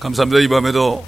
감사합니다. 이 밤에도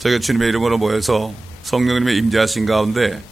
저희가 주님의 이름으로 모여서 성령님의 임재하신 가운데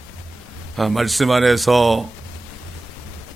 아, 말씀 안에서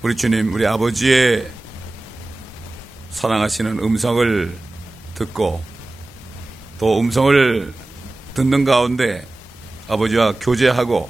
우리 주님, 우리 아버지의 사랑하시는 음성을 듣고 또 음성을 듣는 가운데 아버지와 교제하고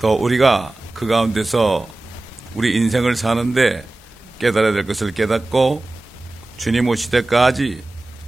또 우리가 그 가운데서 우리 인생을 사는데 깨달아야 될 것을 깨닫고 주님 오실 때까지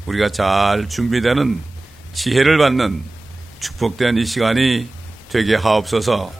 우리가 잘 준비되는 지혜를 받는 축복된 이 시간이 되게 하옵소서.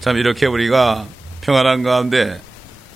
참 이렇게 우리가 평안한 가운데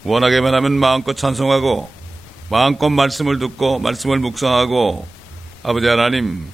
원하게만 하면 마음껏 찬송하고 마음껏 말씀을 듣고 말씀을 묵상하고 아버지 하나님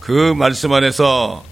그 말씀 안에서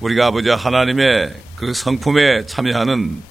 우리가 아버지 하나님의 그 성품에 참여하는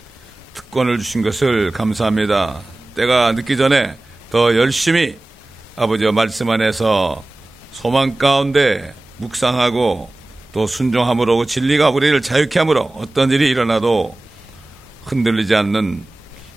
특권을 주신 것을 감사합니다. 때가 늦기 전에 더 열심히 아버지와 말씀 안에서 소망 가운데 묵상하고 또 순종함으로 진리가 우리를 자유케 함으로 어떤 일이 일어나도 흔들리지 않는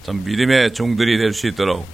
좀 믿음의 종들이 될 수 있도록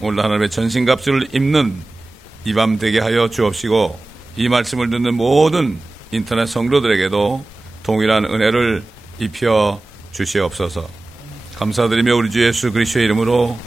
오늘 하나님의 전신갑주를 입는 이 밤 되게 하여 주옵시고 이 말씀을 듣는 모든 인터넷 성도들에게도 동일한 은혜를 입혀 주시옵소서. 감사드리며 우리 주 예수 그리스도의 이름으로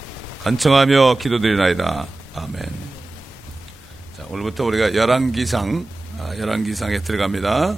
간청하며 기도드리나이다. 아멘. 자, 오늘부터 우리가 열왕기상, 아, 열왕기상에 들어갑니다.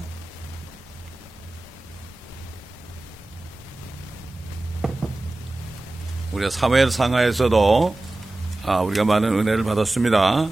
우리가 사무엘 상하에서도 아, 우리가 많은 은혜를 받았습니다.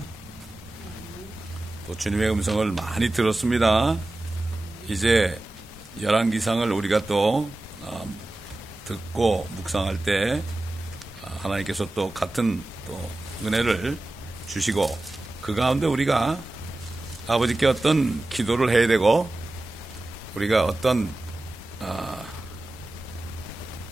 또 주님의 음성을 많이 들었습니다. 이제 열왕기상을 우리가 또 아, 듣고 묵상할 때 아, 하나님께서 또 같은 또 은혜를 주시고 그 가운데 우리가 아버지께 어떤 기도를 해야 되고 우리가 어떤 아,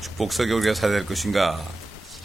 축복 속에 우리가 살아야 될 것인가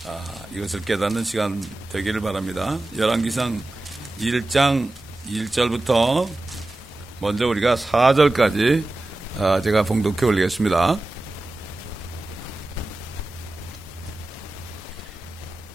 아, 이것을 깨닫는 시간 되기를 바랍니다. 열왕기상 1장 1절부터 먼저 우리가 4절까지 아, 제가 봉독해 올리겠습니다.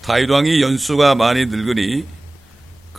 다윗 왕이 연수가 많이 늙으니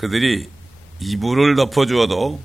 그들이 이불을 덮어주어도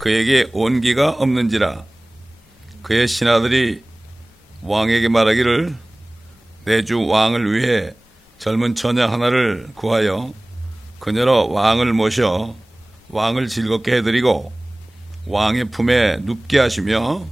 그에게 온기가 없는지라 그의 신하들이 왕에게 말하기를 내 주 왕을 위해 젊은 처녀 하나를 구하여 그녀로 왕을 모셔 왕을 즐겁게 해드리고 왕의 품에 눕게 하시며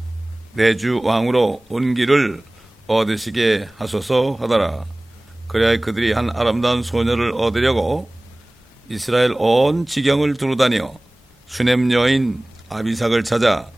내 주 왕으로 온기를 얻으시게 하소서 하더라. 그래야 그들이 한 아름다운 소녀를 얻으려고 이스라엘 온 지경을 두루다녀 수넴 여인 아비삭을 찾아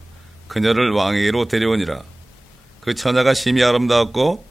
그녀를 왕에게로 데려오니라. 그 처녀가 심히 아름다웠고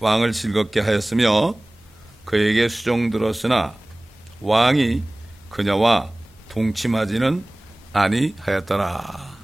왕을 즐겁게 하였으며 그에게 수종 들었으나 왕이 그녀와 동침하지는 아니하였더라.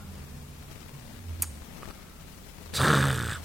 참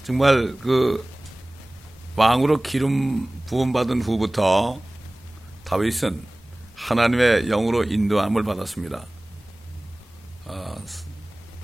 정말 그 왕으로 기름 부음 받은 후부터 다윗은 하나님의 영으로 인도함을 받았습니다. 어,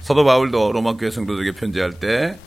사도 바울도 로마 교회 성도들에게 편지할 때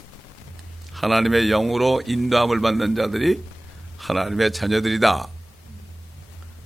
하나님의 영으로 인도함을 받는 자들이 하나님의 자녀들이다.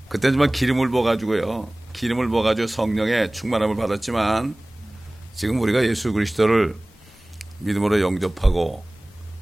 그때 정말 기름을 부어가지고요. 기름을 부어가지고 성령의 충만함을 받았지만 지금 우리가 예수 그리스도를 믿음으로 영접하고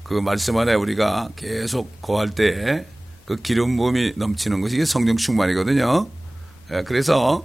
그 말씀 안에 우리가 계속 거할 때에 그 기름 부음이 넘치는 것이 성령 충만이거든요. 예, 그래서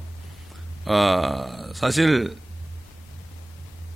어, 사실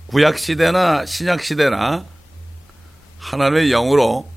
구약 시대나 신약 시대나 하나님의 영으로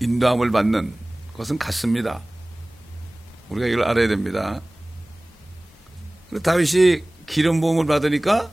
인도함을 받는 것은 같습니다. 우리가 이걸 알아야 됩니다. 다윗이 기름 부음을 받으니까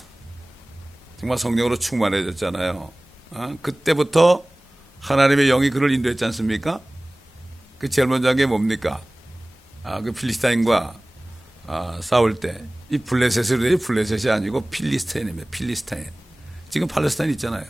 정말 성령으로 충만해졌잖아요. 어? 그때부터 하나님의 영이 그를 인도했지 않습니까? 그 제일 먼저 한 게 뭡니까? 아, 그 필리스타인과 아, 싸울 때 이 블레셋으로 돼 블레셋이 아니고 필리스타인입니다. 필리스타인. 지금 팔레스타인 있잖아요.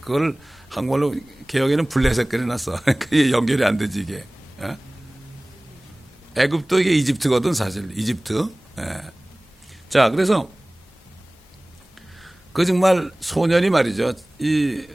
그걸 한국말로 개혁에는 블레셋 그려놨어. 그게 연결이 안 되지 이게. 예? 애굽도 이게 이집트거든 사실 이집트. 예. 자 그래서 그 정말 소년이 말이죠. 이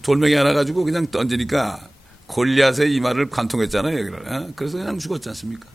돌멩이 하나 가지고 그냥 던지니까 골리앗의 이마를 관통했잖아요. 여기를. 예? 그래서 그냥 죽었지 않습니까?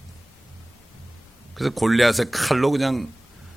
그래서 골리앗의 칼로 그냥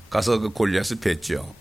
가서 그 골리앗을 뵀죠.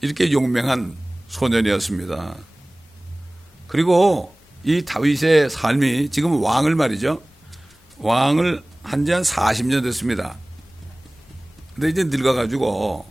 이렇게 용맹한 소년이었습니다. 그리고 이 다윗의 삶이 지금 왕을 말이죠. 왕을 한 지한 40년 됐습니다. 근데 이제 늙어가지고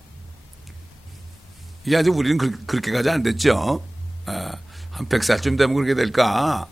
이게 아직 우리는 그 렇게까지 안 됐죠. 아, 한 100살쯤 되면 그렇게 될까?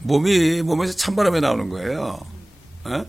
몸이, 몸에서 찬바람이 나오는 거예요. 에?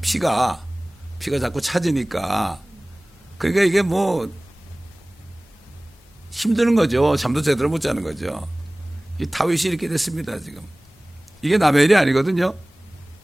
피가, 피가 자꾸 차지니까. 그러니까 이게 뭐, 힘드는 거죠. 잠도 제대로 못 자는 거죠. 이 다윗이 이렇게 됐습니다, 지금. 이게 남의 일이 아니거든요.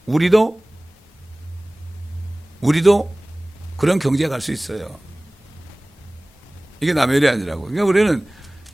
우리도, 우리도 그런 경지에 갈 수 있어요. 이게 남의 일이 아니라고. 그러니까 우리는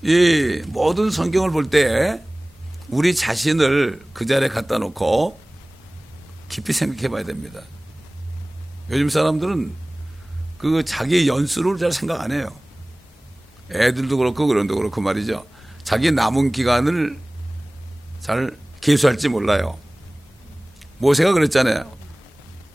이 모든 성경을 볼 때 우리 자신을 그 자리에 갖다 놓고 깊이 생각해 봐야 됩니다. 요즘 사람들은 그 자기 연수를 잘 생각 안 해요. 애들도 그렇고 그런도 그렇고 말이죠. 자기 남은 기간을 잘 계수할지 몰라요. 모세가 그랬잖아요.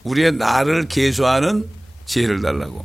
우리의 나를 계수하는 지혜를 달라고.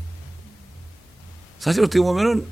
사실 어떻게 보면은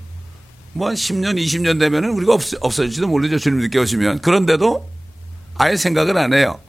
뭐 한 10년, 20년 되면은 우리가 없, 없어질지도 모르죠. 주님 늦게 오시면. 그런데도 아예 생각을 안 해요.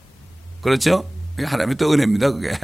그렇죠? 하나님의 또 은혜입니다. 그게.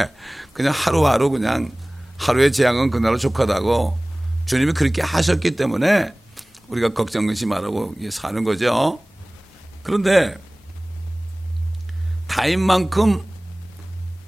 그냥 하루하루 그냥 하루의 재앙은 그날로 족하다고 주님이 그렇게 하셨기 때문에 우리가 걱정 근심 안 하고 사는 거죠. 그런데 다인만큼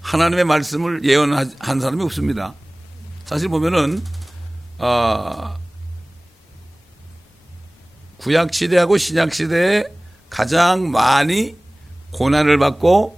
하나님의 말씀을 예언한 사람이 없습니다. 사실 보면은 어, 구약 시대하고 신약 시대에 가장 많이 고난을 받고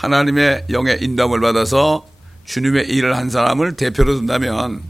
하나님의 영의 인담을 받아서 주님의 일을 한 사람을 대표로 둔다면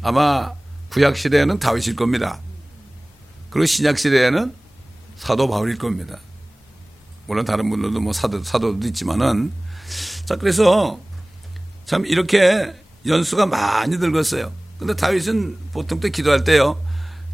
아마 구약 시대에는 다윗일 겁니다. 그리고 신약 시대에는 사도 바울일 겁니다. 물론 다른 분들도 뭐 사도, 사도도 있지만은 자, 그래서 참 이렇게 연수가 많이 늙었어요. 근데 다윗은 보통 때 기도할 때요.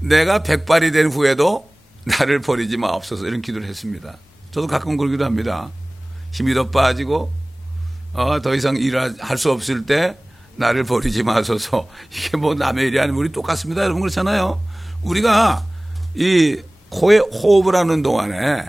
내가 백발이 된 후에도 나를 버리지 마옵소서 이런 기도를 했습니다. 저도 가끔 그러기도 합니다. 힘이 더 빠지고 어, 더 이상 일을 할수 없을 때 나를 버리지 마소서. 이게 뭐 남의 일이 아니면 우리 똑같습니다. 여러분 그렇잖아요. 우리가 이 코에 호흡을 하는 동안에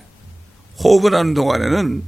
호흡을 하는 동안에는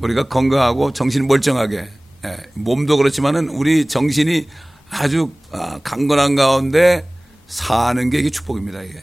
우리가 건강하고 정신 멀쩡하게 예, 몸도 그렇지만은 우리 정신이 아주 아, 강건한 가운데 사는 게 이게 축복입니다. 이게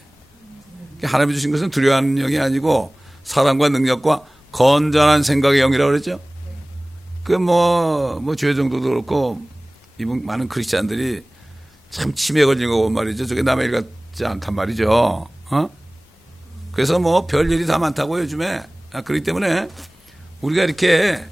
하나님이 주신 것은 두려워하는 영이 아니고 사랑과 능력과 건전한 생각의 영이라고 그랬죠. 그 뭐뭐죄 정도도 그렇고 이분 많은 크리스찬들이 참 치매 걸린 거 말이죠. 저게 남의 일 같지 않단 말이죠. 어? 그래서 뭐 별일이 다 많다고 요즘에 아, 그렇기 때문에 우리가 이렇게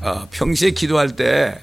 어, 평시에 기도할 때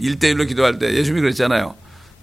1대1로 기도할 때 예수님이 그랬잖아요.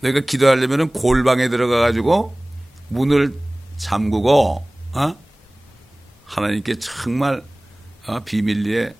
너희가 기도하려면 골방에 들어가 가지고 문을 잠그고 어? 하나님께 정말 어, 비밀리에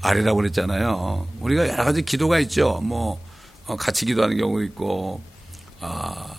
아래라고 그랬잖아요. 우리가 여러 가지 기도가 있죠. 뭐 어, 같이 기도하는 경우 있고 아,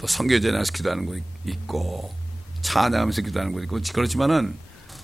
또 성교제 나서 기도하는 거 있고 찬양하면서 기도하는 거 있고 그렇지만은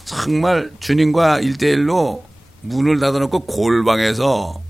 정말 주님과 일대일로 문을 닫아놓고 골방에서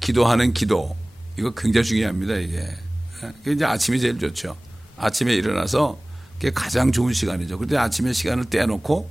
기도하는 기도 이거 굉장히 중요합니다 이게 그게 이제 아침이 제일 좋죠 아침에 일어나서 그게 가장 좋은 시간이죠 그런데 아침에 시간을 떼놓고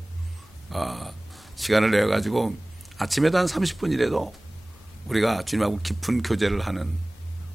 어, 시간을 내어 가지고 아침에도 한 30분이라도 우리가 주님하고 깊은 교제를 하는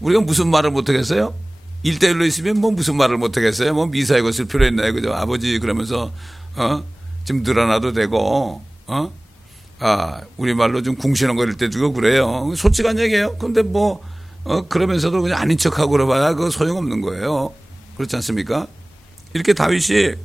우리가 무슨 말을 못 하겠어요? 일대일로 있으면 뭐 무슨 말을 못 하겠어요? 뭐 미사에 것을 필요 있나요? 그죠? 아버지 그러면서 어? 좀 늘어나도 되고 어? 아, 우리말로 좀 궁시렁거릴 때도 그래요. 솔직한 얘기예요. 근데 뭐, 어, 그러면서도 그냥 아닌 척하고 그러봐야 그 소용없는 거예요. 그렇지 않습니까? 이렇게 다윗이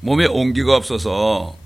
몸에 온기가 없어서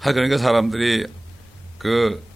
하 그러니까 사람들이 그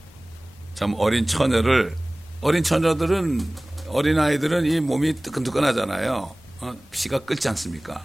참 어린 처녀를 어린 처녀들은 어린 아이들은 이 몸이 뜨끈뜨끈하잖아요. 어, 피가 끓지 않습니까?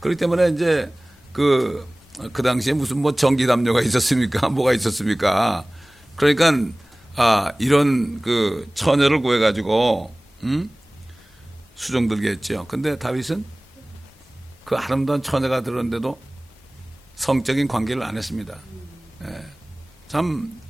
그렇기 때문에 이제 그, 그 당시에 무슨 뭐 전기 담요가 있었습니까? 뭐가 있었습니까? 그러니까, 아, 이런 그 처녀를 구해가지고, 음? 수종 들게 했죠. 근데 다윗은 그 아름다운 처녀가 들었는데도 성적인 관계를 안 했습니다. 예. 참,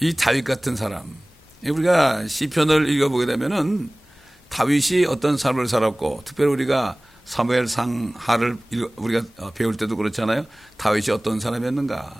이 다윗 같은 사람, 우리가 시편을 읽어보게 되면은 다윗이 어떤 삶을 살았고 특별히 우리가 사무엘상 하를 우리가 어, 배울 때도 그렇잖아요. 다윗이 어떤 사람이었는가.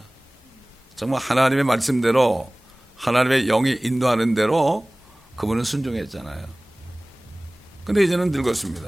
정말 하나님의 말씀대로 하나님의 영이 인도하는 대로 그분은 순종했잖아요. 근데 이제는 늙었습니다.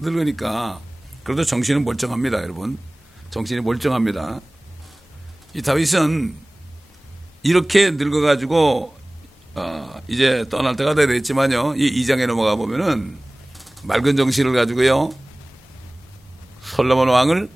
늙으니까 그래도 정신은 멀쩡합니다, 여러분. 정신이 멀쩡합니다. 이 다윗은 이렇게 늙어가지고 어, 이제 떠날 때가 다 됐지만요. 이 2장에 넘어가 보면은 맑은 정신을 가지고요. 솔로몬 왕을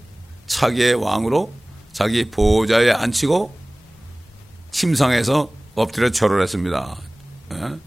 차기의 왕으로 자기 보호자에 앉히고 침상에서 엎드려 절을 했습니다. 예?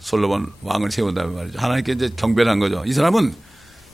솔로몬 왕을 세운다면 말이죠. 하나님께 이제 경배한 거죠. 이 사람은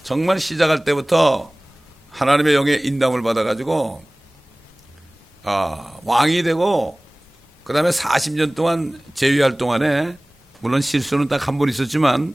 정말 시작할 때부터 하나님의 영의 인담을 받아가지고 아, 왕이 되고 그 다음에 40년 동안 재위할 동안에 물론 실수는 딱 한 번 있었지만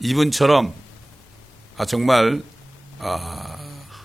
이분처럼 아, 정말 아,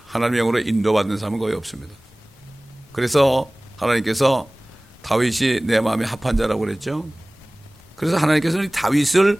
하나님의 영으로 인도받는 사람은 거의 없습니다. 그래서 하나님께서 다윗이 내 마음에 합한 자라고 그랬죠. 그래서 하나님께서는 다윗을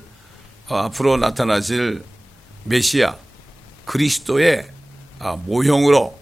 어, 앞으로 나타나실 메시아 그리스도의 아, 모형으로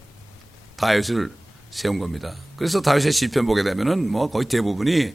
다윗을 세운 겁니다. 그래서 다윗의 시편 보게 되면은 뭐 거의 대부분이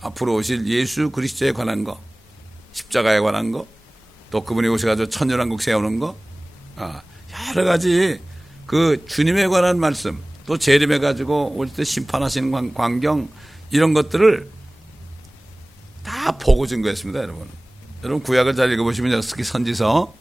앞으로 오실 예수 그리스도에 관한 거, 십자가에 관한 거, 또 그분이 오셔가지고 천년왕국 세우는 거, 아, 여러 가지 그 주님에 관한 말씀, 또 재림해 가지고 올 때 심판하시는 광경 이런 것들을 다 보고 증거했습니다, 여러분. 여러분 구약을 잘 읽어보시면 특히 선지서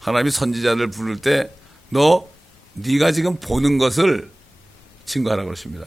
하나님이 선지자를 부를 때 너 네가 지금 보는 것을 증거하라 그러십니다.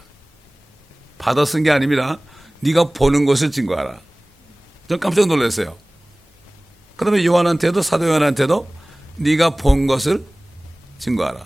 받아 쓴 게 아닙니다. 네가 보는 것을 증거하라. 전 깜짝 놀랐어요. 그러면 요한한테도 사도 요한한테도 네가 본 것을 증거하라.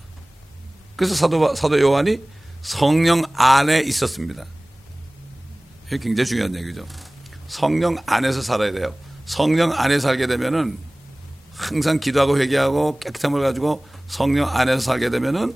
그래서 사도 사도 요한이 성령 안에 있었습니다. 이게 굉장히 중요한 얘기죠. 성령 안에서 살아야 돼요. 성령 안에 살게 되면은 항상 기도하고 회개하고 깨끗함을 가지고 성령 안에서 살게 되면은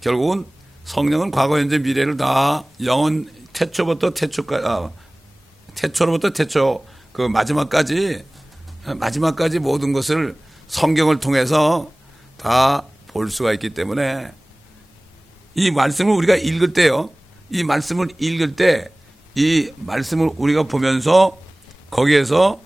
결국은 성령은 과거, 현재, 미래를 다 영원 태초부터 태초까지, 아, 태초로부터 태초 그 마지막까지 마지막까지 모든 것을 성경을 통해서 다 볼 수가 있기 때문에 이 말씀을 우리가 읽을 때요. 이 말씀을 읽을 때 이 말씀을 우리가 보면서 거기에서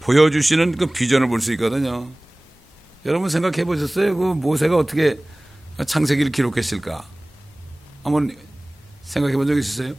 보여주시는 그 비전을 볼 수 있거든요. 여러분 생각해 보셨어요? 그 모세가 어떻게 창세기를 기록했을까? 한번 생각해 본 적 있으세요?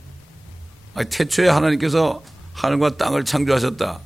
아니, 태초에 하나님께서 하늘과 땅을 창조하셨다.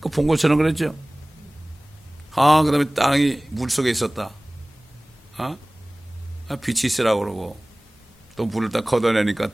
그 본 것처럼 그랬죠? 아, 그 다음에 땅이 물 속에 있었다. 아? 아? 빛이 있으라고 그러고, 또 물을 딱 걷어내니까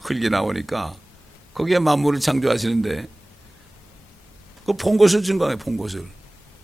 흙이 나오니까, 거기에 만물을 창조하시는데, 그 본 것을 증거해, 본 것을.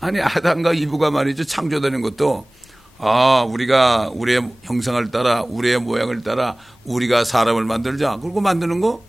아니, 아담과 이브가 말이죠. 창조되는 것도 아, 우리가 우리의 형상을 따라 우리의 모양을 따라 우리가 사람을 만들자. 그리고 만드는 거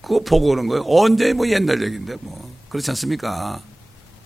그거 보고 오는 거예요. 언제 뭐 옛날 얘기인데 뭐 그렇지 않습니까?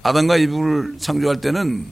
아담과 이브를 창조할 때는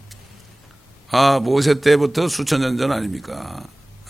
아 모세 때부터 수천 년 전 아닙니까?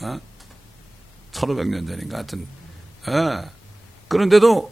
어? 1500년 전인가 하여튼 예. 그런데도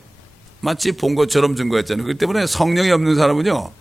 마치 본 것처럼 증거했잖아요. 그렇기 때문에 성령이 없는 사람은요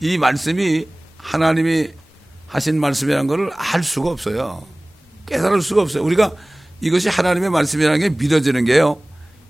이 말씀이 하나님이 하신 말씀이라는 것을 알 수가 없어요. 깨달을 수가 없어요. 우리가 이것이 하나님의 말씀이라는 게 믿어지는 게요.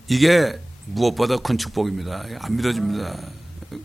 이게 무엇보다 큰 축복입니다. 안 믿어집니다.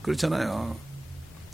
그렇잖아요.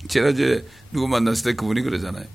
제가 이제 누구 만났을 때 그분이 그러잖아요.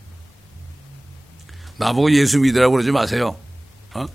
나보고 예수 믿으라고 그러지 마세요. 어?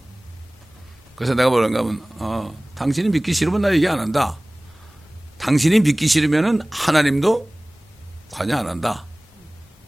그래서 내가 뭐라는가 하면, 어, 당신이 믿기 싫으면 나 얘기 안 한다. 당신이 믿기 싫으면은 하나님도 관여 안 한다.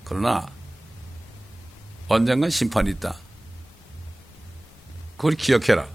그러나 언젠간 심판이 있다. 그걸 기억해라.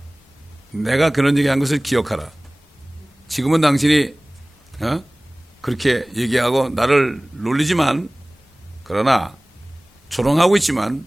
내가 그런 얘기 한 것을 기억하라. 지금은 당신이 어? 그렇게 얘기하고 나를 놀리지만 그러나 조롱하고 있지만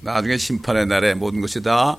나중에 심판의 날에 모든 것이 다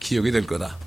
기억이 될 거다.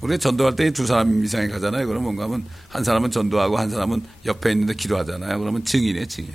우리가 전도할 때 두 사람 이상이 가잖아요. 그러면 뭔가 하면 한 사람은 전도하고 한 사람은 옆에 있는데 기도하잖아요. 그러면 증인이에요, 증인.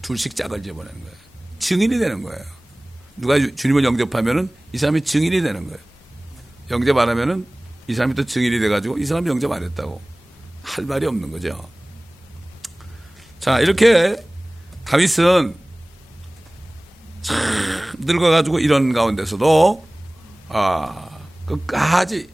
둘씩 짝을 지어보내는 거예요. 증인이 되는 거예요. 누가 주님을 영접하면은 이 사람이 증인이 되는 거예요. 영접 안 하면은 이 사람이 또 증인이 돼가지고 이 사람이 영접 안 했다고. 할 말이 없는 거죠. 자, 이렇게 다윗은 참 늙어가지고 이런 가운데서도 아, 끝까지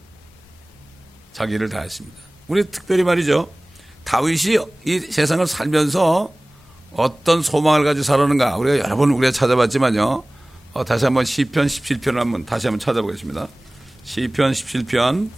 자기를 다했습니다. 우리 특별히 말이죠. 다윗이 이 세상을 살면서 어떤 소망을 가지고 살았는가 우리가 여러 번 우리가 찾아봤지만요. 어, 다시 한번 시편 17편을 한번 다시 한번 찾아보겠습니다. 시편 17편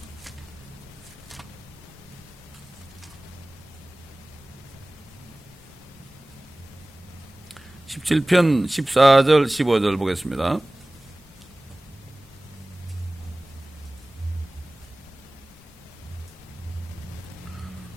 17편 14절 15절 보겠습니다.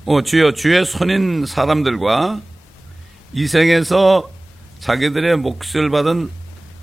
어, 주여 주의 손인 사람들과 이 생에서 자기들의 몫을 받은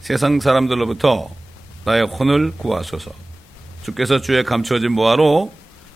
세상 사람들로부터 나의 혼을 구하소서. 주께서 주의 감추어진 모아로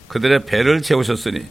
그들의 배를 채우셨으니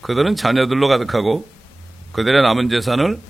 그들은 자녀들로 가득하고 그들의 남은 재산을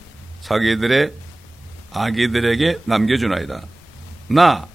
자기들의 아기들에게 남겨주나이다. 나,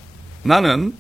나는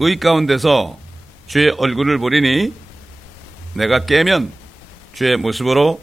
의 가운데서 주의 얼굴을 보리니 내가 깨면 주의 모습으로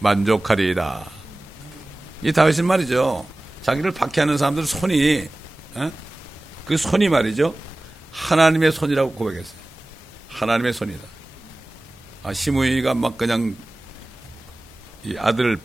만족하리이다. 이 다윗은 말이죠. 자기를 박해하는 사람들 손이 에? 어? 그 손이 말이죠. 하나님의 손이라고 고백했어요. 하나님의 손이다. 아, 시므이가 막 그냥 이 아들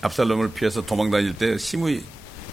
압살롬을 피해서 도망 다닐 때 시므이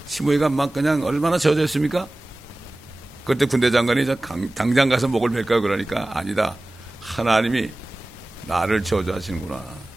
시므이가 막 그냥 얼마나 젖어 있습니까? 그때 군대 장관이 당장 가서 목을 뵐까요? 그러니까 아니다. 하나님이 나를 저주하시는구나.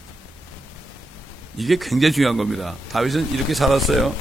이게 굉장히 중요한 겁니다. 다윗은 이렇게 살았어요.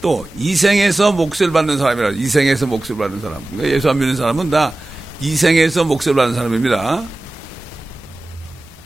또 이생에서 몫을 받는 사람이라 이생에서 몫을 받는 사람. 그러니까 예수 안 믿는 사람은 다 이생에서 몫을 받는 사람입니다.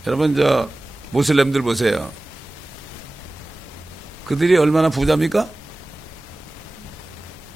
여러분 저 모슬렘들 보세요. 그들이 얼마나 부자입니까?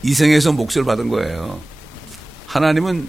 이생에서 몫을 받은 거예요. 하나님은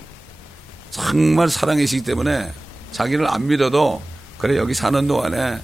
정말 사랑이시기 때문에 자기를 안 믿어도 그래 여기 사는 동안에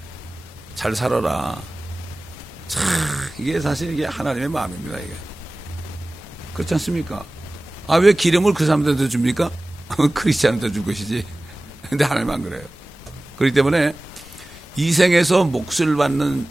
잘 살아라. 참 이게 사실 이게 하나님의 마음입니다 이게. 그렇지 않습니까? 아 왜 기름을 그 사람들한테 줍니까? 크리스찬한테 줄 것이지. 근데 하나님 안 그래요. 그렇기 때문에 이 생에서 몫을 받는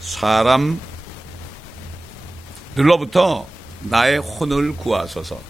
사람들로부터 나의 혼을 구하소서.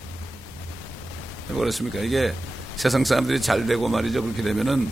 그렇습니까? 이게 세상 사람들이 잘 되고 말이죠. 그렇게 되면은,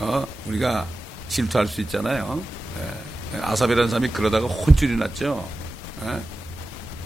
어, 우리가 질투할 수 있잖아요. 예. 아삽이라는 사람이 그러다가 혼쭐이 났죠. 예.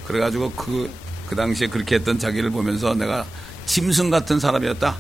그래가지고 그, 그 당시에 그렇게 했던 자기를 보면서 내가 짐승 같은 사람이었다.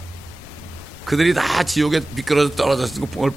그들이 다 지옥에 미끄러져 떨어졌을 걸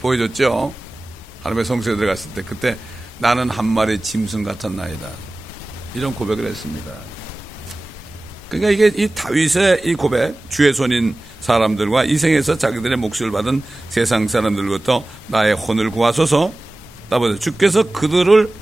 보여줬 죠. 하나님의 성소에 들어갔을 때. 그때 나는 한 마리 짐승 같은 나이다. 이런 고백을 했습니다. 그러니까 이게 이 다윗의 이 고백, 주의 손인 사람들과 이 생에서 자기들의 몫을 받은 세상 사람들부터 나의 혼을 구하소서. 나보다 주께서 그들을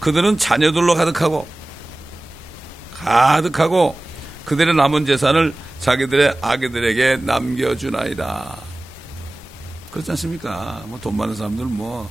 그들은 자녀들로 가득하고 가득하고 그들의 남은 재산을 자기들의 아기들에게 남겨주나이다. 그렇지 않습니까? 뭐 돈 많은 사람들 뭐,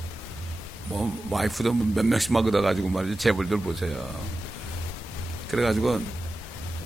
뭐, 와이프도 몇 명씩만 얻어가지고 말이죠. 재벌들 보세요. 그래가지고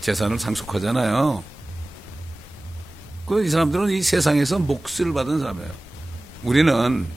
재산을 상속하잖아요. 그 이 사람들은 이 세상에서 몫을 받은 사람이에요. 우리는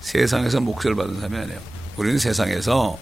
세상에서 몫을 받은 사람이 아니에요. 우리는 세상에서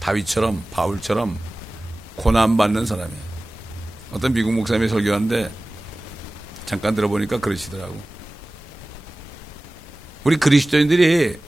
다윗처럼 바울처럼 고난 받는 사람이에요. 어떤 미국 목사님이 설교하는데 잠깐 들어보니까 그러시더라고. 우리 그리스도인들이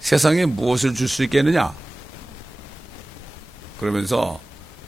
세상에 무엇을 줄 수 있겠느냐? 그러면서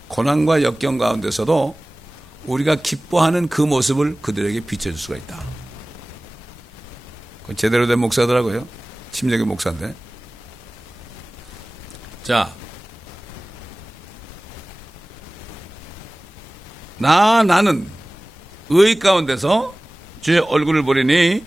고난과 역경 가운데서도 우리가 기뻐하는 그 모습을 그들에게 비춰줄 수가 있다. 제대로 된 목사더라고요. 침례교 목사인데. 자, 나 나는 의 가운데서 주의 얼굴을 보리니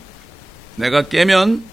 내가 깨면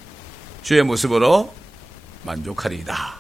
주의 모습으로 만족하리이다.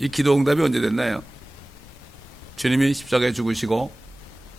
이 기도 응답이 언제 됐나요? 주님이 십자가에 죽으시고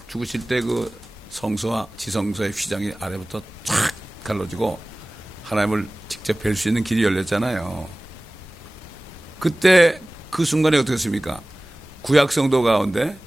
죽으실 때 그 성소와 지성소의 휘장이 아래부터 쫙 갈라지고 하나님을 직접 뵐 수 있는 길이 열렸잖아요. 그때 그 순간에 어떻게 했습니까? 구약 성도 가운데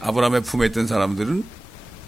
아브라함의 품에 있던 사람들은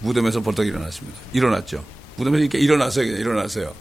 무덤에서 벌떡 일어났습니다. 일어났죠. 무덤에서 이렇게 일어났어요. 일어났어요.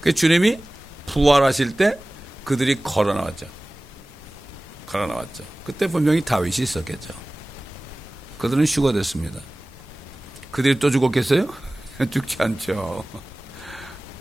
그 주님이 부활하실 때 그들이 걸어 나왔죠. 걸어 나왔죠. 그때 분명히 다윗이 있었겠죠. 그들은 휴거됐습니다. 그들이 또 죽었겠어요? 죽지 않죠.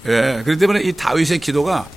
예, 그렇기 때문에 이 다윗의 기도가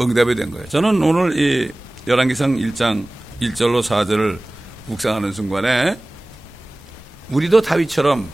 응답이 된 거예요. 저는 오늘 이 열왕기상 1장 1절로 4절을 묵상하는 순간에 우리도 다윗처럼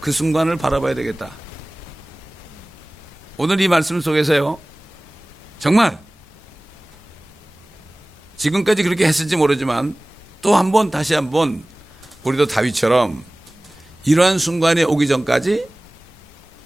그 순간을 바라봐야 되겠다. 오늘 이 말씀 속에서요. 정말 지금까지 그렇게 했을지 모르지만 또 한 번 다시 한번 우리도 다윗처럼 이러한 순간이 오기 전까지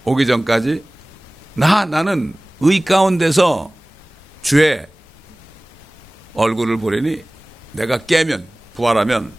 오기 전까지 나 나는 의 가운데서 주의 얼굴을 보려니 내가 깨면 부활하면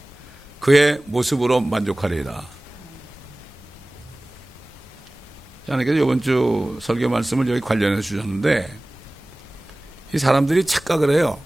그의 모습으로 만족하리이다. 하나님께서 이번 주 설교 말씀을 여기 관련해 주셨는데 이 사람들이 착각을 해요.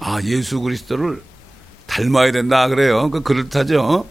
아 예수 그리스도를 닮아야 된다 그래요. 그 그렇다죠.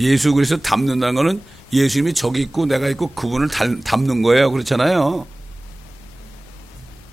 예수 그리스도 닮는다는 거는 예수님이 저기 있고 내가 있고 그분을 닮는 거예요. 그렇잖아요.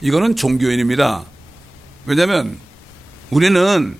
이거는 종교인입니다. 왜냐하면 우리는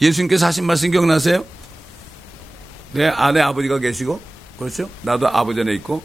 예수님께서 하신 말씀 기억나세요? 내 안에 아버지가 계시고 그렇죠? 나도 아버지 안에 있고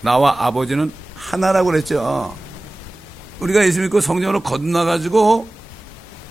나와 아버지는 하나라고 그랬죠. 우리가 예수 믿고 성령으로 건너가지고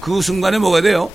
그 순간에 뭐가 돼요?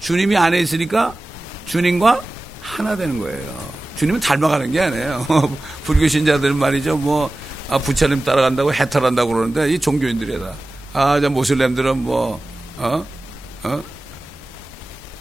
주님이 안에 있으니까 주님과 하나 되는 거예요. 주님은 닮아가는 게 아니에요. 불교 신자들 말이죠. 뭐, 아, 부처님 따라간다고 해탈한다고 그러는데 이 종교인들이다. 아, 저 모슬렘들은 뭐, 어? 어?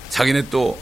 자기네 또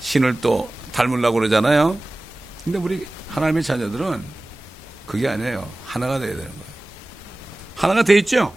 신을 또 닮으려고 그러잖아요. 근데 우리 하나님의 자녀들은 그게 아니에요. 하나가 돼야 되는 거예요. 하나가 돼 있죠?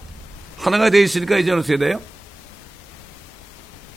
하나가 돼 있으니까 이제 어떻게 돼요?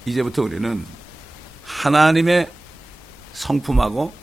이제부터 우리는 하나님의 성품하고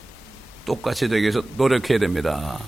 똑같이 되기 위해서 노력해야 됩니다.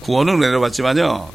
구원은 내려봤지만요.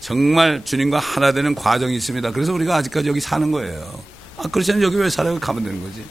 정말 주님과 하나 되는 과정이 있습니다. 그래서 우리가 아직까지 여기 사는 거예요. 아, 그렇지 않으면 여기 왜 살아요? 가면 되는 거지.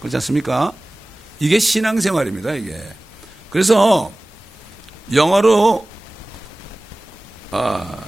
그렇지 않습니까? 이게 신앙생활입니다, 이게. 그래서 영어로 아,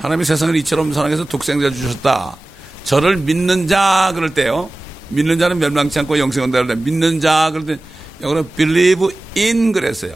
하나님이 세상을 이처럼 사랑해서 독생자 주셨다. 저를 믿는 자 그럴 때요. 믿는 자는 멸망치 않고 영생 온다 그럴 때 믿는 자때 영어로 believe in 그랬어요.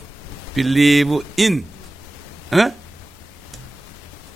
believe in. 에?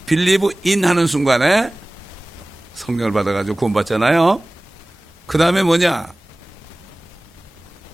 believe in 하는 순간에 성령을 받아가지고 구원받잖아요. 그 다음에 뭐냐?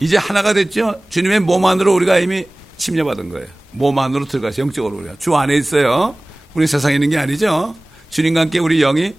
이제 하나가 됐죠? 주님의 몸 안으로 우리가 이미 침례받은 거예요. 몸 안으로 들어가서 영적으로 우리가. 주 안에 있어요. 우리 세상에 있는 게 아니죠. 주님과 함께 우리 영이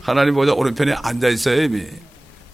하나님 보자 오른편에 앉아 있어요, 이미.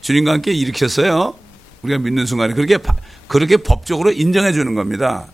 주님과 함께 일으켰어요. 우리가 믿는 순간에. 그렇게, 그렇게 법적으로 인정해 주는 겁니다.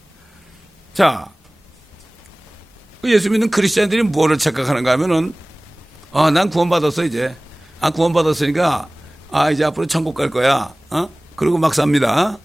자, 그 예수 믿는 크리스천들이 뭐를 착각하는가 하면은, 아, 난 구원받았어, 이제. 아, 구원받았으니까, 아, 이제 앞으로 천국 갈 거야. 어? 그리고 막 삽니다.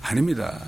아닙니다.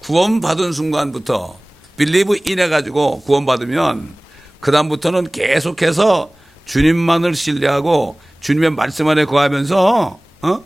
구원받은 순간부터 빌리브 인해 가지고 구원받으면 그다음부터는 계속해서 주님만을 신뢰하고 주님의 말씀 안에 거하면서 어?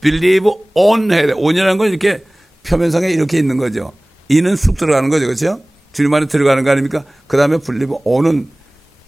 빌리브 온 해야 돼. 온이라는 건 이렇게 표면상에 이렇게 있는 거죠. 이는 쑥 들어가는 거죠. 그렇죠? 주님 안에 들어가는 거 아닙니까? 그 다음에 빌리브 온은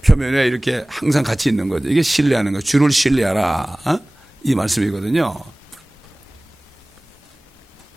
표면에 이렇게 항상 같이 있는 거죠. 이게 신뢰하는 거. 주를 신뢰하라. 어? 이 말씀이거든요.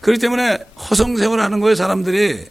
그렇기 때문에 허송세월 하는 거예요, 사람들이.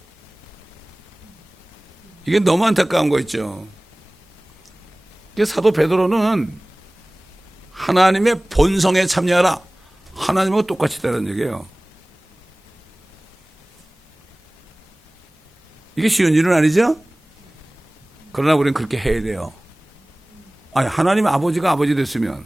이게 너무 안타까운 거 있죠. 사도 베드로는 하나님의 본성에 참여하라. 하나님하고 똑같이 되는 얘기예요. 이게 쉬운 일은 아니죠? 그러나 우리는 그렇게 해야 돼요. 아니, 하나님 아버지가 아버지 됐으면,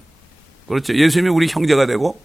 그렇죠. 예수님이 우리 형제가 되고,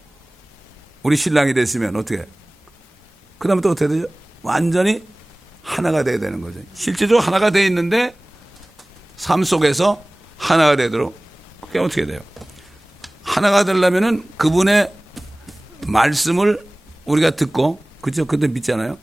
우리 신랑이 됐으면 어떻게? 그 다음에 또 어떻게 되죠? 완전히 하나가 돼야 되는 거죠. 실제적으로 하나가 돼 있는데 삶 속에서 하나가 되도록 그게 어떻게 돼요? 하나가 되려면은 그분의 말씀을 우리가 듣고 그죠? 근데 믿잖아요.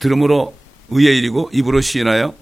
들음으로 의의 일이고 입으로 시인하여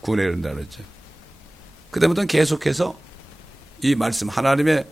구원에 이른다 그랬죠. 그다음부터는 계속해서 이 말씀 하나님의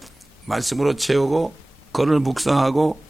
말씀으로 채우고 그를 묵상하고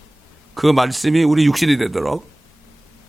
그 말씀이 우리 육신이 되도록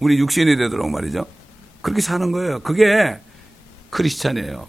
우리 육신이 되도록 말이죠. 그렇게 사는 거예요. 그게 크리스찬이에요.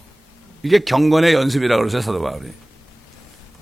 이게 경건의 연습이라고 그러세요, 사도 바울이.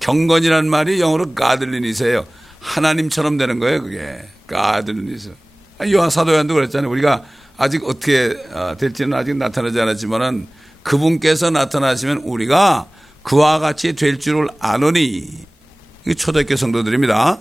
경건이란 말이 영어로 가들리니세요. 하나님처럼 되는 거예요, 그게. 가들리니스. 요한 사도연도 그랬잖아요. 우리가 아직 어떻게 어, 될지는 아직 나타나지 않았지만은 그분께서 나타나시면 우리가 그와 같이 될 줄을 아노니. 이게 초대교 성도들입니다.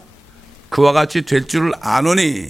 그와 같이 될 줄을 아노니.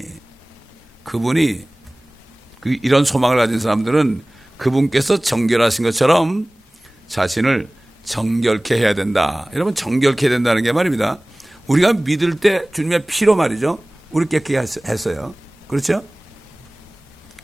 그분이 그 이런 소망을 가진 사람들은 그분께서 정결하신 것처럼 자신을 정결케 해야 된다. 여러분 정결케 된다는 게 말입니다. 우리가 믿을 때 주님의 피로 말이죠. 우리 깨끗게 했어요. 그렇죠?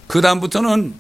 그 다음부터는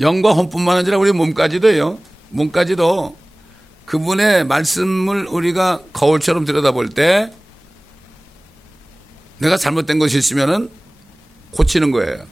영과 혼뿐만 아니라 우리 몸까지도요. 몸까지도 그분의 말씀을 우리가 거울처럼 들여다볼 때 내가 잘못된 것이 있으면은 고치는 거예요.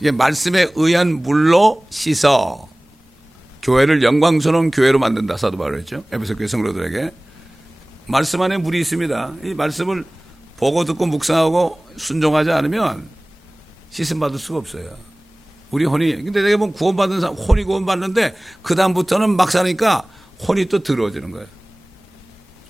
이게 말씀에 의한 물로 씻어 교회를 영광스러운 교회로 만든다 사도 바울 했죠. 에베소 교회 성도들에게 말씀 안에 물이 있습니다. 이 말씀을 보고 듣고 묵상하고 순종하지 않으면 씻음 받을 수가 없어요. 우리 혼이 근데 내가 보면 구원받은 사람 혼이 구원받는데 그 다음부터는 막 사니까 혼이 또 더러워지는 거예요.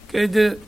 그러니까 이제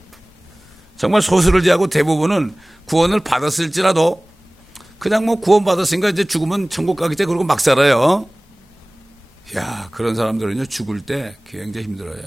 정말 소수를 제하고 대부분은 구원을 받았을지라도 그냥 뭐 구원받았으니까 이제 죽으면 천국 가겠지 그러고 막 살아요. 야, 그런 사람들은요, 죽을 때 굉장히 힘들어요.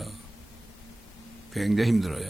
굉장히 힘들어요.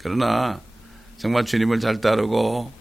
그러나 정말 주님을 잘 따르고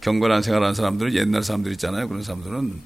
경건한 생활하는 사람들은 옛날 사람들 있잖아요. 그런 사람들은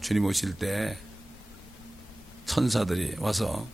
주님 오실 때 천사들이 와서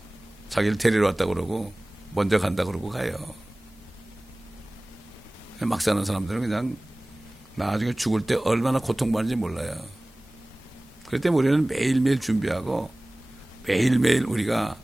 자기를 데리러 왔다 그러고 먼저 간다 그러고 가요. 막 사는 사람들은 그냥 나중에 죽을 때 얼마나 고통받는지 몰라요. 그렇기 때문에 우리는 매일매일 준비하고 매일매일 우리가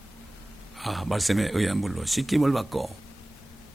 아, 말씀에 의한 물로 씻김을 받고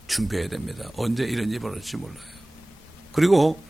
준비해야 됩니다. 언제 이런 일이 벌어질지 몰라요. 그리고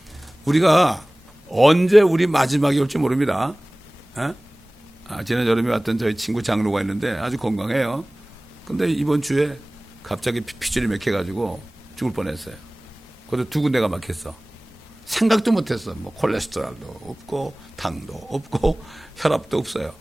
우리가 언제 우리 마지막이 올지 모릅니다. 에? 아, 지난 여름에 왔던 저희 친구 장로가 있는데 아주 건강해요. 근데 이번 주에 갑자기 피줄이 맥혀가지고 죽을 뻔했어요. 그래도 두 군데가 막혔어. 생각도 못했어. 뭐 콜레스테롤도 없고 당도 없고 혈압도 없어요.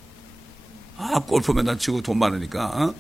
아 골프 맨날 치고 돈 많으니까.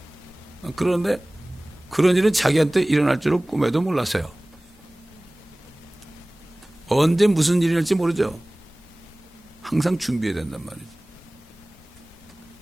어? 그런데 그런 일은 자기한테 일어날 줄은 꿈에도 몰랐어요. 언제 무슨 일이 날지 모르죠. 항상 준비해야 된단 말이죠.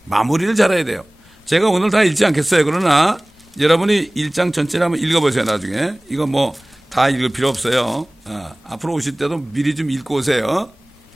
마무리를 잘해야 돼요. 제가 오늘 다 읽지 않겠어요. 그러나 여러분이 일장 전체를 한번 읽어보세요. 나중에 이거 뭐 다 읽을 필요 없어요. 아, 앞으로 오실 때도 미리 좀 읽고 오세요.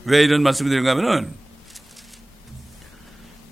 왜 이런 말씀을 드린가 하면은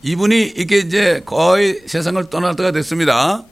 이분이 이게 이제 거의 세상을 떠날 때가 됐습니다.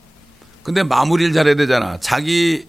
근데 마무리를 잘해야 되잖아. 자기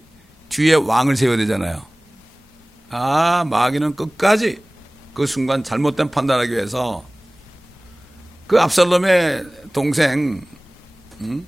뒤에 왕을 세워야 되잖아요. 아, 마귀는 끝까지 그 순간 잘못된 판단하기 위해서 그 압살롬의 동생, 음?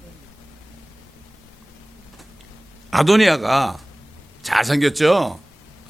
아도니아가 잘생겼죠?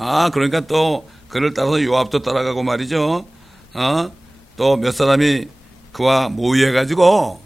아, 그러니까 또 그를 따라서 요압도 따라가고 말이죠. 어? 또 몇 사람이 그와 모의해가지고 어?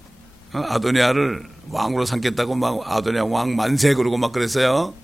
아도니아를 왕으로 삼겠다고 막 아도니아 왕 만세 그러고 막 그랬어요.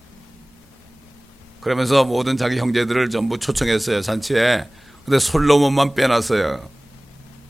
그러면서 모든 자기 형제들을 전부 초청했어요, 잔치에. 근데 솔로몬만 빼놨어요.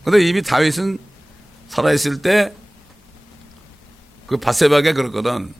근데 이미 다윗은 살아있을 때 그 바세바게 그랬거든.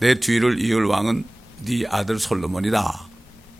내 뒤를 이을 왕은 네 아들 솔로몬이다.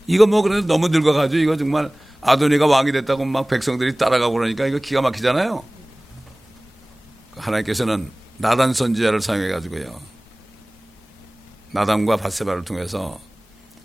이거 뭐 그래도 너무 늙어가지고 이거 정말 아도니가 왕이 됐다고 막 백성들이 따라가고 그러니까 이거 기가 막히잖아요. 하나님께서는 나단 선지자를 사용해가지고요. 나단과 바세바를 통해서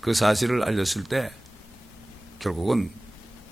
그 사실을 알렸을 때 결국은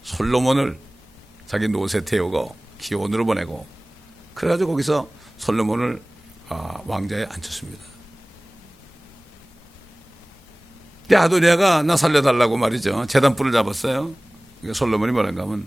솔로몬을 자기 노새 태우고 기온으로 보내고 그래가지고 거기서 솔로몬을 아, 왕자에 앉혔습니다. 근데 아도니아가 나 살려달라고 말이죠. 재단 불을 잡았어요. 그러니까 솔로몬이 뭐라는가 하면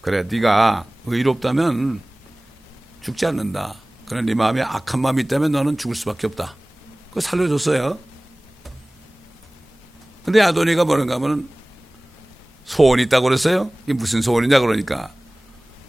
그래 네가 의롭다면 죽지 않는다. 그래 네 마음에 악한 마음이 있다면 너는 죽을 수밖에 없다. 그거 살려줬어요. 근데 아도니가 뭐라는가 하면 소원이 있다고 그랬어요. 이게 무슨 소원이냐 그러니까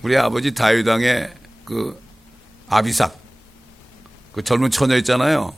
우리 아버지 다윗왕의 그 아비삭 그 젊은 처녀 있잖아요.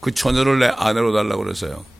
그 처녀를 내 아내로 달라고 그랬어요.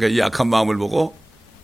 그러니까 이 약한 마음을 보고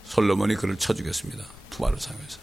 솔로몬이 그를 쳐 죽였습니다. 부활을 사용해서.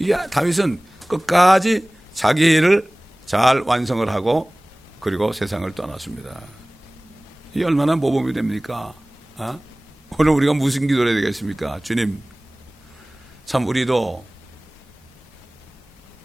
이게 다윗은 끝까지 자기 일을 잘 완성을 하고 그리고 세상을 떠났습니다. 이 얼마나 모범이 됩니까? 어? 오늘 우리가 무슨 기도를 해야 되겠습니까? 주님, 참 우리도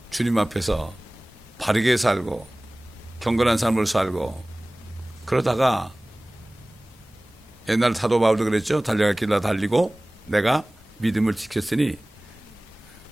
주님 앞에서 바르게 살고 경건한 삶을 살고 그러다가 옛날 사도 바울도 그랬죠. 달려갈 길라 달리고 내가 믿음을 지켰으니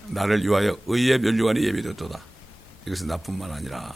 나를 위하여 의의 면류관이 예비되었도다. 이것은 나뿐만 아니라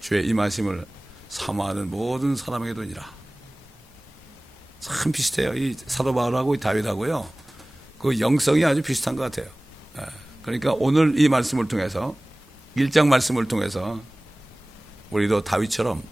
주의 임하심을 사모하는 모든 사람에게도 니라. 참 비슷해요. 이 사도 바울하고 이 다윗하고요. 그 영성이 아주 비슷한 것 같아요. 예. 그러니까 오늘 이 말씀을 통해서 일장 말씀을 통해서 우리도 다윗처럼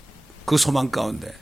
그 소망 가운데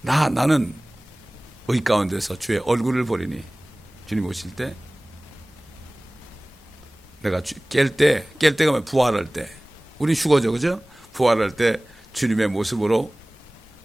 나 나는 의 가운데서 주의 얼굴을 보리니 주님 오실 때 내가 깰 때, 깰 때가 뭐 부활할 때. 우리 휴거죠, 그죠? 부활할 때 주님의 모습으로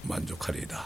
만족하리이다.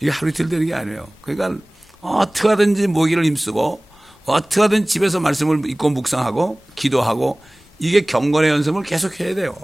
이게 하루 이틀 되는 게 아니에요. 그러니까 어떻게 하든지 모기를 힘쓰고 어떻게 하든 집에서 말씀을 읽고 묵상하고 기도하고 이게 경건의 연습을 계속 해야 돼요.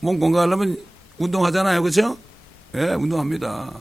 몸 건강하려면 운동하잖아요. 그렇죠? 예, 네, 운동합니다.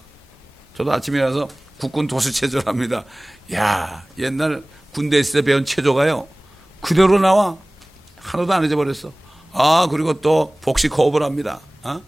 저도 아침에 일어나서 국군 도수 체조를 합니다. 야, 옛날 군대 있을 때 배운 체조가요. 그대로 나와. 하나도 안 잊어버렸어. 아, 그리고 또 복식 호흡을 합니다. 어?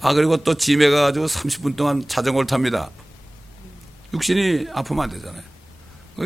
아, 그리고 또 짐에 가가지고 30분 동안 자전거를 탑니다. 육신이 아프면 안 되잖아요.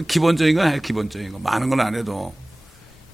기본적인 건 해, 기본적인 거. 많은 건 안 해도.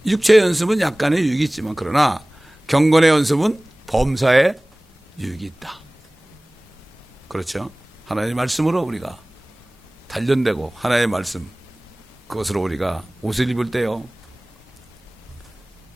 육체 연습은 약간의 유익이 있지만, 그러나 경건의 연습은 범사에 유익이 있다. 그렇죠? 하나님의 말씀으로 우리가 단련되고, 하나의 말씀, 그것으로 우리가 옷을 입을 때요.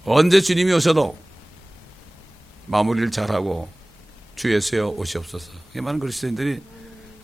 언제 주님이 오셔도 마무리를 잘하고 주 예수여 오시옵소서. 많은 그리스도인들이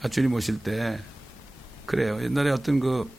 아, 주님 오실 때 그래요. 옛날에 어떤 그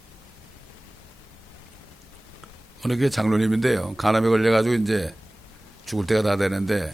어느 게 장로님인데요. 간암에 걸려가지고 이제 죽을 때가 다 되는데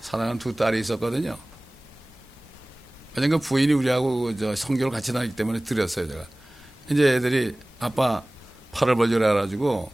사랑하는 두 딸이 있었거든요. 왜냐면 그 부인이 우리하고 저 성교를 같이 다니기 때문에 드렸어요, 제가. 이제 애들이 아빠 팔을 벌려라 가지고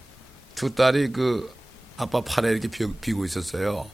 두 딸이 그 아빠 팔에 이렇게 비 고 있었어요.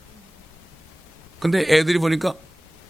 근데 애들이 보니까,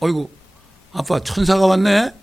어이구, 아빠 천사가 왔네?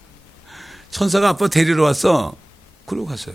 천사가 아빠 데리러 왔어. 그러고 갔어요.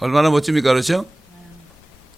얼마나 멋집니까, 그렇죠?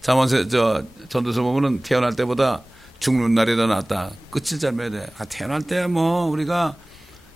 잠원세, 저, 전도서 보면은 태어날 때보다 죽는 날이 더 낫다. 끝을 잘매야 돼. 아, 태어날 때 뭐, 우리가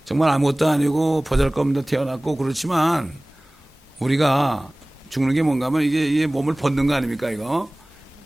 정말 아무것도 아니고 보잘 것 없는 태어났고 그렇지만 우리가 죽는 게 뭔가 하면 이게, 이게 몸을 벗는 거 아닙니까, 이거?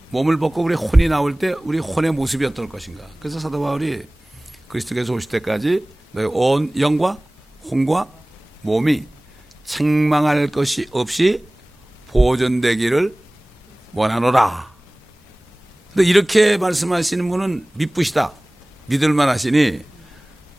몸을 벗고 우리 혼이 나올 때 우리 혼의 모습이 어떨 것인가. 그래서 사도 바울이 그리스도께서 오실 때까지 너희 온 영과 혼과 몸이 책망할 것이 없이 보존되기를 원하노라. 근데 이렇게 말씀하시는 분은 믿부시다. 믿을만 하시니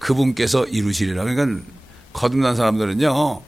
그분께서 이루시리라. 그러니까 거듭난 사람들은요,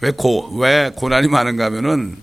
왜 고, 왜 고난이 많은가 하면은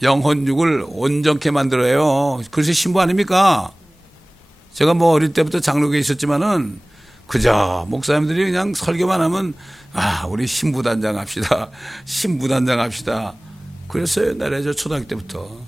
영혼육을 온전케 만들어요. 그래서 신부 아닙니까? 제가 뭐 어릴 때부터 장로교에 있었지만은 그저 목사님들이 그냥 설교만 하면 아, 우리 신부단장 합시다. 신부단장 합시다. 그랬어요. 옛날에 저 초등학교 때부터.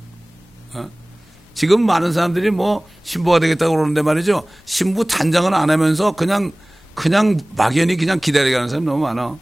어? 지금 많은 사람들이 뭐 신부가 되겠다고 그러는데 말이죠. 신부 단장은 안 하면서 그냥 그냥 막연히 그냥 기다려가는 사람 너무 많아.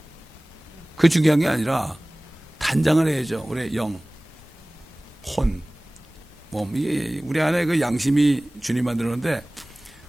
그 중요한 게 아니라 단장을 해야죠. 우리 영, 혼, 몸. 이게 우리 안에 그 양심이 주님 만들었는데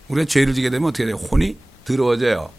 우리가 죄를 지게 되면 어떻게 돼요? 혼이 더러워져요.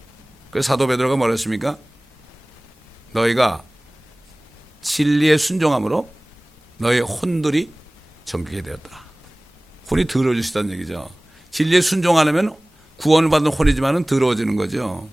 그래서 사도 베드로가 뭐랬습니까? 너희가 진리에 순종함으로 너희 혼들이 정결게 되었다. 혼이 있다는 얘기죠. 진리에 순종하려면 구원을 받는 혼이지만은 더러워지는 거죠.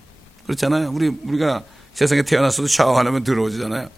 그렇잖아요. 우리, 우리가 세상에 태어났어도 샤워하려면 더러워지잖아요.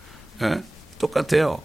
예? 똑같아요.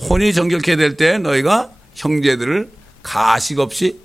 혼이 정결케 될 때 너희가 형제들을 가식 없이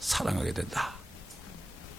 사랑하게 된다.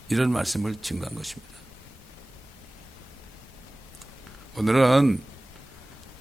이런 말씀을 증거한 것입니다. 오늘은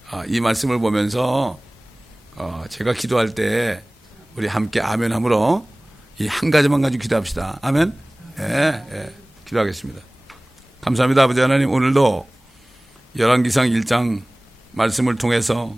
아, 이 말씀을 보면서 어, 제가 기도할 때 우리 함께 아멘 함으로 이 한 가지만 가지고 기도합시다. 아멘. 예, 예. 기도하겠습니다. 감사합니다. 아버지 하나님 오늘도 열왕기상 1장 말씀을 통해서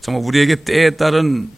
정말 우리에게 때에 따른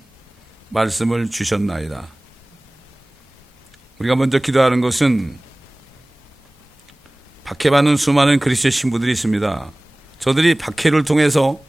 말씀을 주셨나이다. 우리가 먼저 기도하는 것은 박해받는 수많은 그리스도 신부들이 있습니다. 저들이 박해를 통해서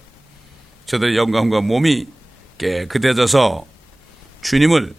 저들의 영광과 몸이 깨끗해져서 주님을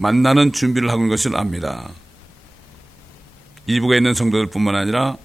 만나는 준비를 하고 있는 것을 압니다. 이북에 있는 성도들뿐만 아니라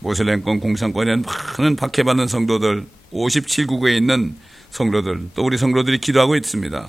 모슬렘권 공산권에 많은 박해받는 성도들 57국에 있는 성도들 또 우리 성도들이 기도하고 있습니다.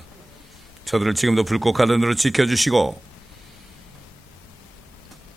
저들을 지금도 불꽃 가든으로 지켜주시고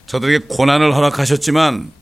저들에게 고난을 허락하셨지만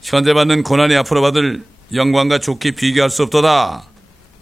현재 받는 고난이 앞으로 받을 영광과 좋게 비교할 수 없도다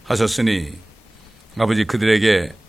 하셨으니 아버지 그들에게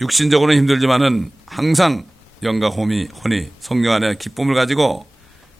육신적으로는 힘들지만은 항상 영과 홈이 혼이 성령 안에 기쁨을 가지고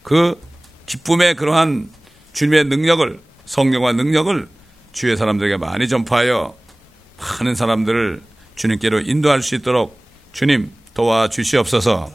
그 기쁨의 그러한 주님의 능력을 성령과 능력을 주의 사람들에게 많이 전파하여 많은 사람들을 주님께로 인도할 수 있도록 주님 도와 주시옵소서.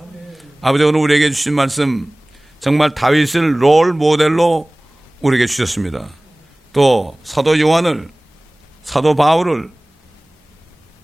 아버지 오늘 우리에게 주신 말씀 정말 다윗을 롤 모델로 우리에게 주셨습니다. 또 사도 요한을 사도 바울을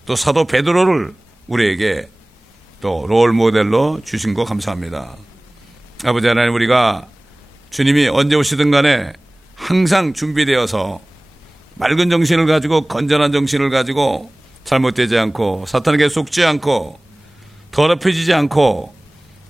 또 사도 베드로를 우리에게 또 롤 모델로 주신 거 감사합니다. 아버지 하나님 우리가 주님이 언제 오시든 간에 항상 준비되어서 맑은 정신을 가지고 건전한 정신을 가지고 잘못되지 않고 사탄에게 속지 않고 더럽혀지지 않고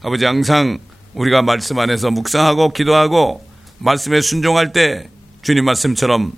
아버지 항상 우리가 말씀 안에서 묵상하고 기도하고 말씀에 순종할 때 주님 말씀처럼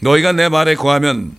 너희가 내 말에 거하면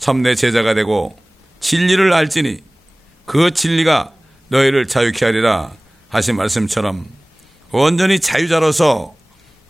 참 내 제자가 되고 진리를 알지니 그 진리가 너희를 자유케 하리라 하신 말씀처럼 온전히 자유자로서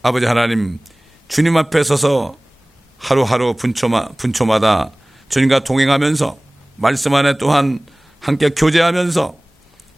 아버지 하나님 주님 앞에 서서 하루하루 분초마, 분초마다 주님과 동행하면서 말씀 안에 또한 함께 교제하면서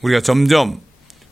우리가 점점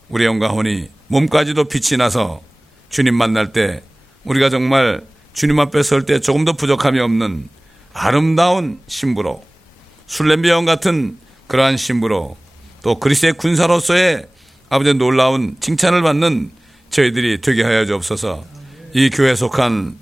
우리의 영광혼이 몸까지도 빛이 나서 주님 만날 때 우리가 정말 주님 앞에 설 때 조금 더 부족함이 없는 아름다운 신부로 술렘비 형 같은 그러한 신부로 또 그리스의 군사로서의 아버지 놀라운 칭찬을 받는 저희들이 되게 하여 주옵소서. 이 교회에 속한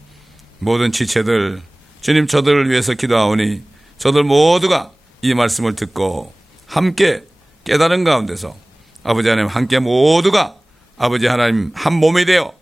모든 지체들 주님 저들을 위해서 기도하오니 저들 모두가 이 말씀을 듣고 함께 깨달은 가운데서 아버지 하나님 함께 모두가 아버지 하나님 한 몸이 되어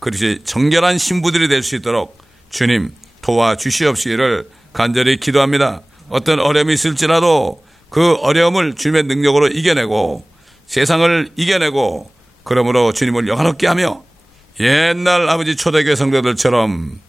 그릇이 정결한 신부들이 될 수 있도록 주님 도와주시옵시기를 간절히 기도합니다. 어떤 어려움이 있을지라도 그 어려움을 주님의 능력으로 이겨내고 세상을 이겨내고 그러므로 주님을 영화롭게 하며 옛날 아버지 초대교회 성도들처럼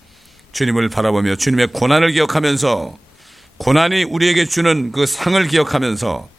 주님을 바라보며 주님의 고난을 기억하면서 고난이 우리에게 주는 그 상을 기억하면서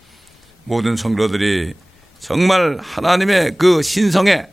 모든 성도들이 정말 하나님의 그 신성에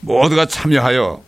모두가 참여하여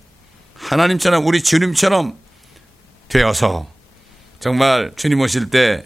하나님처럼 우리 주님처럼 되어서 정말 주님 오실 때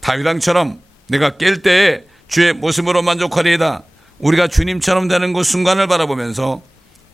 다윗왕처럼 내가 깰 때에 주의 모습으로 만족하리이다. 우리가 주님처럼 되는 그 순간을 바라보면서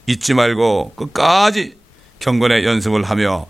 잊지 말고 끝까지 경건의 연습을 하며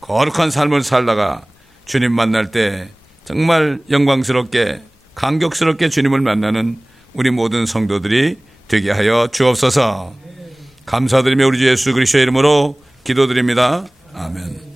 거룩한 삶을 살다가 주님 만날 때 정말 영광스럽게 감격스럽게 주님을 만나는 우리 모든 성도들이 되게 하여 주옵소서. 감사드리며 우리 주 예수 그리스도의 이름으로 기도드립니다. 아멘.